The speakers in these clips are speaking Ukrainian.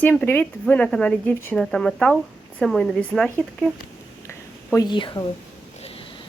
Всім привіт! Ви на каналі Дівчина та Метал. Це мої нові знахідки. Поїхали.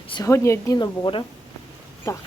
Сьогодні одні набори. Так,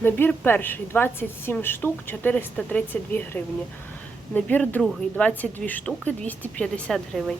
набір перший 27 штук 432 гривні. Набір другий 22 штуки 250 гривень.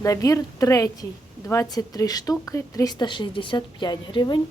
Набір третій 23 штуки 365 гривень.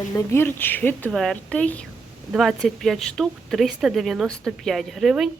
Е, Набір четвертий 25 штук 395 гривень.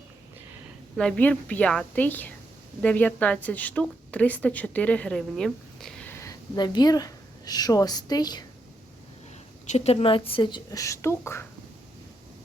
Набір п'ятий 19 штук 304 гривні. Набір шостий 14 штук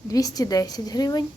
210 гривень.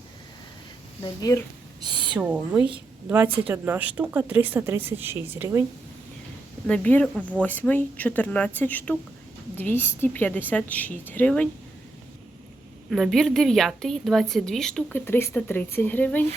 Набір сьомий 21 штука 336 гривень. Набір восьмий 14 штук 256 гривень. Набір 9 22 штуки 330 гривень.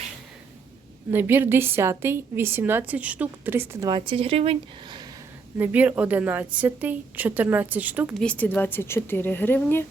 Набір 10 18 штук 320 гривень. Набір 11 14 штук 224 гривні.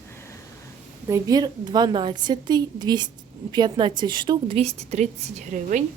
Набір 12 200, 15 штук 230 гривень.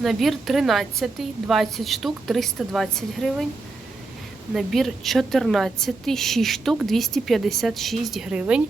Набір 13 20 штук 320 гривень. Набір 14 6 штук 256 гривень.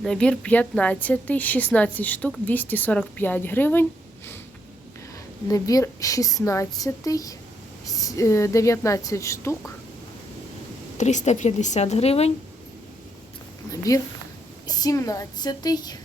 Набір 15, 16 штук, 245 гривень. Набір 16, с- е, 19 штук, 350 гривень. Набір 17,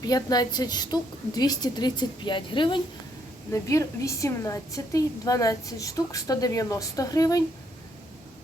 15 штук, 235 гривень. Набір 18, 12 штук, 190 гривень.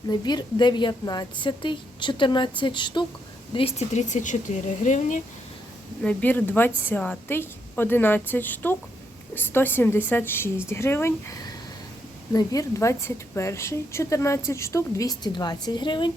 Набір 19, 14 штук, 234 гривні. Набір 20, 11 штук, 176 гривень. Набір 21, 14 штук, 220 гривень.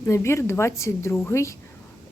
Набір 22,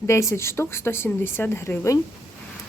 10 штук, 170 гривень.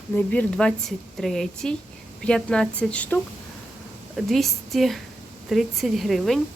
Набір 23, 15 штук, 230 гривень.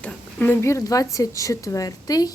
Так, набір 24,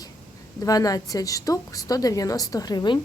12 штук, 190 гривень.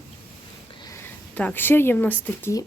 Так, ще є в нас такі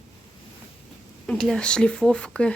для шліфовки,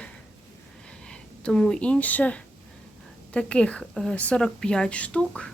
тому інше. Таких е, 45 штук.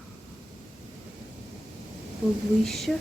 Поближче.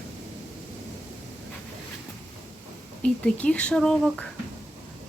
І таких шаровок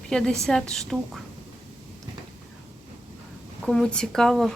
50 штук. Кому цікаво,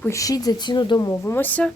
пишіть за ціну домовимося.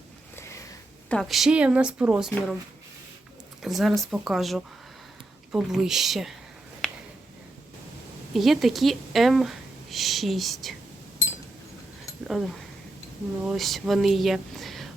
Так, ще є в нас по розміру. Зараз покажу поближче. Є такі М6. Е, ну, Ось вони є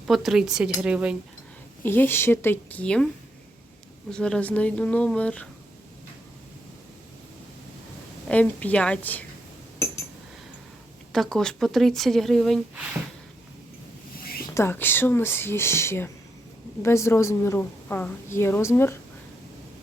по 30 гривень. Є ще такі. Зараз знайду номер. М5. Також по 30 гривень. Так, що в нас є ще? Без розміру. А, є розмір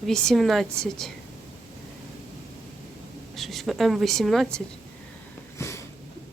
18. Щось в М18.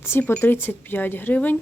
Ці по 35 гривень.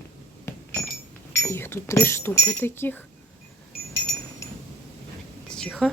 Їх тут три штуки таких. Тихо.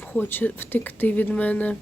Хоче втекти від мене.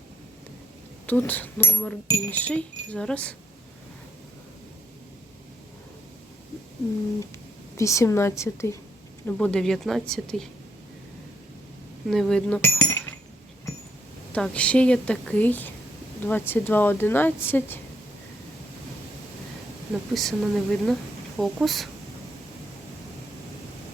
Тут номер інший. Зараз. 18 або 19. Не видно. Так, ще є такий. 2211. Написано не видно. Фокус.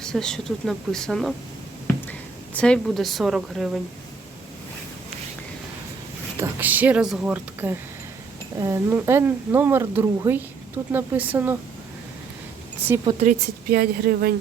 Все, що тут написано. Цей буде 40 гривень. Так, ще розгортки. Е, Ну, Н номер другий. Тут написано. Ці по 35 гривень.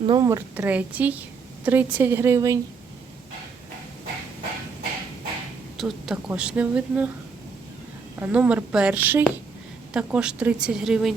Номер третій 30 гривень. Тут також не видно. А номер перший також 30 гривень.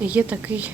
Є такий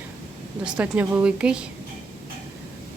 достатньо великий.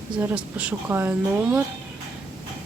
Зараз пошукаю номер.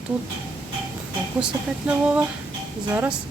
Тут фокус опять нового. Зараз.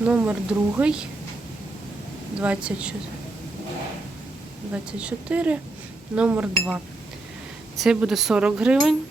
Номер другий. 24. 24. Номер 2. Це буде 40 гривень.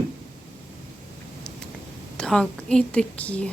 Так, і такі.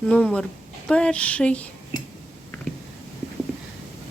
Номер перший.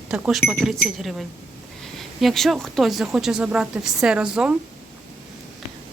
Також по 30 гривень. Якщо хтось захоче забрати все разом,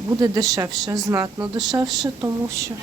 буде дешевше, знатно дешевше, тому що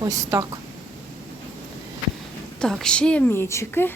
ось так. Так, ще є м'ячики.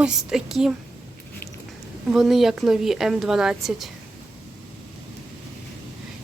Ось такі. Вони як нові М12.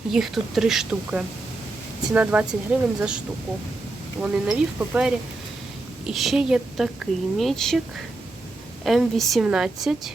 Їх тут три штуки. Ціна 20 гривень за штуку. Вони нові в папері. І ще є такий м'ячик М18.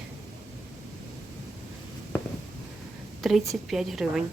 35 гривень.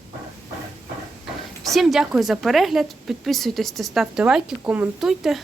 Всім дякую за перегляд. Підписуйтесь та ставте лайки, коментуйте.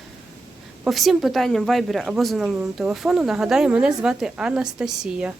По всім питанням вайбера або за номером телефону нагадаю, мене звати Анастасія.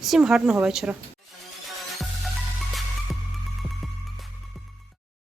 Всім гарного вечора.